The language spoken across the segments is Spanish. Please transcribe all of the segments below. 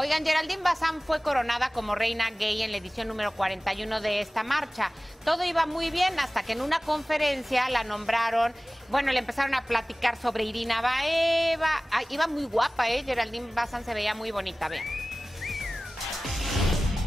Oigan, Geraldine Bazán fue coronada como reina gay en la edición número 41 de esta marcha. Todo iba muy bien hasta que en una conferencia la nombraron, bueno, le empezaron a platicar sobre Irina Baeva. iba muy guapa, ¿eh? Geraldine Bazán se veía muy bonita, vean.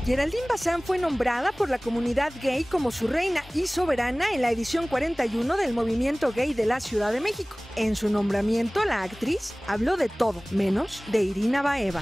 Geraldine Bazán fue nombrada por la comunidad gay como su reina y soberana en la edición 41 del movimiento gay de la Ciudad de México. En su nombramiento, la actriz habló de todo, menos de Irina Baeva.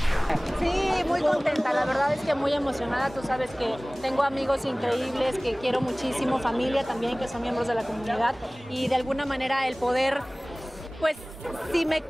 Sí, muy contenta, la verdad es que muy emocionada. Tú sabes que tengo amigos increíbles que quiero muchísimo, familia también que son miembros de la comunidad y de alguna manera el poder, pues si me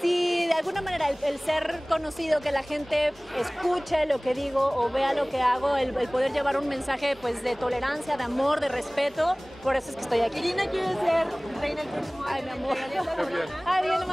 si de alguna manera el, ser conocido, que la gente escuche lo que digo o vea lo que hago, el, poder llevar un mensaje pues de tolerancia, de amor, de respeto, por eso es que estoy aquí. Irina quiere ser reina del próximo Ay, mi amor. ¿Alguien más quiere preguntar algo?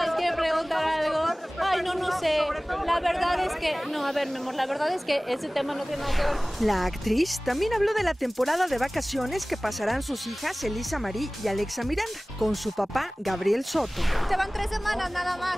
Ay, no, no sé. La verdad es que, no, a ver, mi amor, la verdad es que ese tema no tiene nada que ver. La actriz también habló de la temporada de vacaciones que pasarán sus hijas Elisa Marí y Alexa Miranda con su papá Gabriel Soto. Se van tres semanas nada más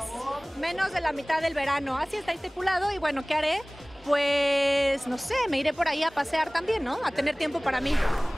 menos de la mitad del verano. Así está estipulado y bueno, ¿qué haré? Pues no sé, me iré por ahí a pasear también, ¿no? A tener tiempo para mí.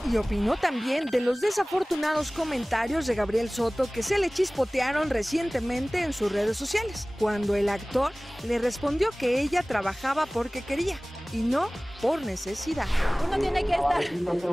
Y opinó también de los desafortunados comentarios de Gabriel Soto que se le chispotearon recientemente en sus redes sociales, cuando el actor le respondió que ella trabajaba porque quería y no por necesidad. Uno tiene que estar,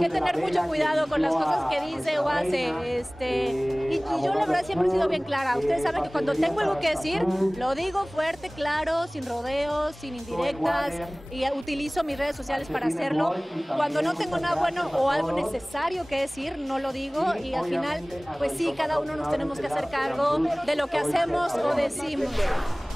que tener mucho cuidado con las cosas que dice o hace. Este, y, yo la verdad siempre he sido bien clara. Ustedes saben que cuando tengo algo que decir, lo digo fuerte, claro, sin rodeos, sin indirectas, y utilizo mis redes sociales para hacerlo. Cuando no tengo nada bueno o algo necesario que decir, no lo digo. Y al final, pues sí, cada uno nos tenemos que hacer cargo de lo que hacemos o decimos.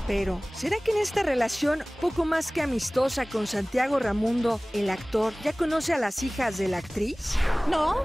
Pero, ¿será que en esta relación poco más que amistosa con Santiago Ramundo, el actor, ya conoce a las hijas de la actriz? No.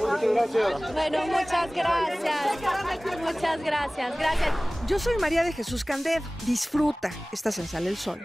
Muchas gracias. Bueno, muchas gracias. Muchas gracias. Gracias. Yo soy María de Jesús Candedo. Disfruta. Estás en Sale el Sol.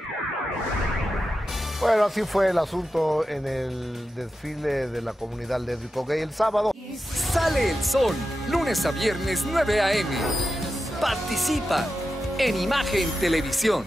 Bueno, así fue el asunto en el desfile de la comunidad lésbico gay el sábado. Sale el Sol, lunes a viernes 9 a.m. Participa en Imagen Televisión.